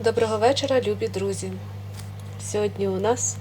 Доброго вечора, любі друзі. Сьогодні у нас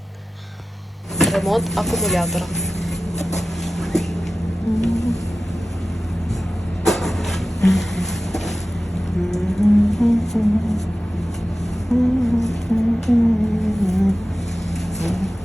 ремонт акумулятора.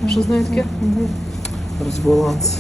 Що з нею таке? Розбаланс.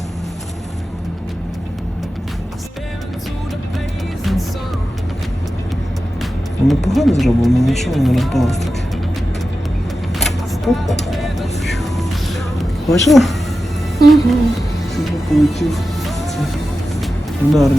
Воно погано зроблено, ну що воно таке? Бачила? Угу. Це вже полетів. Вона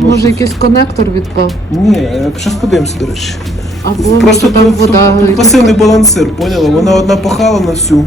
Може, якийсь конектор відпав? Ні, зараз подивимося, до речі. Або Просто може, там вода. тут пасивний балансир, поняла? Вона одна пахала на всю.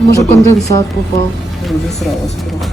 Може вода. конденсат попав. Розісралася трохи.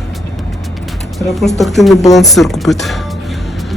Треба просто активний балансир купити.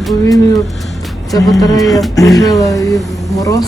Бо він ця батарея прожила і в мороз,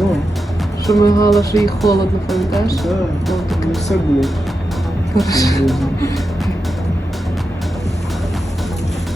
Ну, що мигала, що їй холодно, пам'ятаєш? так, не все було.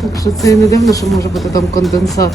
Так що це і не дивно, що може бути там конденсат.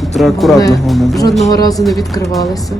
Тут треба акуратно Вони головне. жодного разу не відкривалися.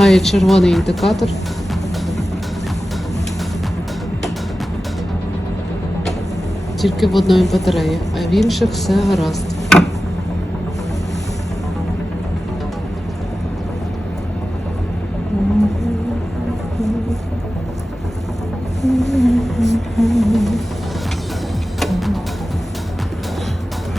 Мигає червоний індикатор. Тільки в одної батареї, а в інших все гаразд.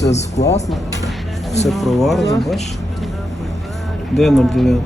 Все класно. Все проварено, бачиш? Де 09?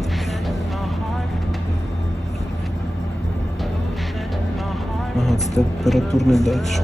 Ага, це температурний датчик.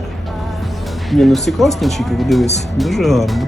Ні, ну всі класні чіки, подивись, дуже гарно.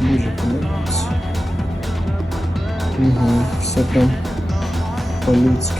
Дуже подобається. Угу, все прям по-людськи.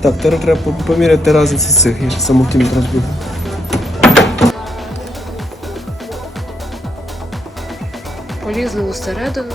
Так, тепер треба по- поміряти разницю цих, я ще самохтіметр розбив. Полізли усередину,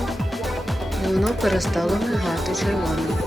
і воно перестало мигати червоним.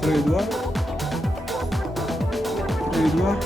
Три, два. Три, два.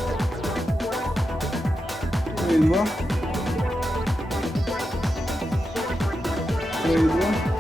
Три, два. Три, два.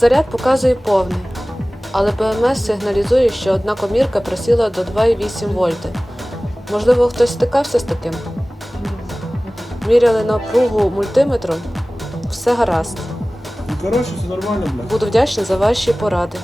Заряд показує повний, але ПМС сигналізує, що одна комірка просіла до 2,8 вольти. Можливо, хтось стикався з таким? Міряли напругу мультиметром. Все гаразд. Ну, коротше, все нормально, блядь. Буду вдячна за ваші поради.